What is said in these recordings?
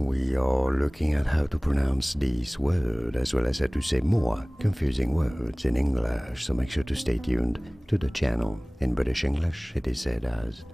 We are looking at how to pronounce these words as well as how to say more confusing words in English, so make sure to stay tuned to the channel. In British English, it is said as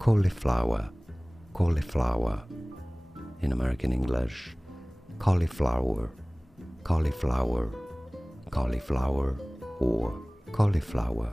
cauliflower, cauliflower. In American English, cauliflower, cauliflower, cauliflower, or cauliflower.